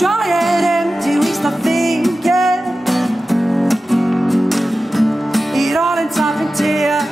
dry and empty, we stop thinking. It all ends up in tears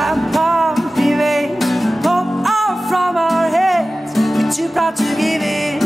and pumping veins, pop out from our heads. We're too proud to give in,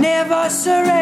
never surrender.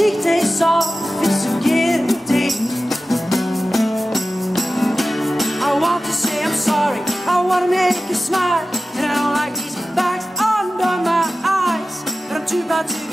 she tastes off, it's a guillotine. I want to say I'm sorry, I want to make you smile, and I don't like these bags under my eyes, but I'm too bad to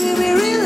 until we realize.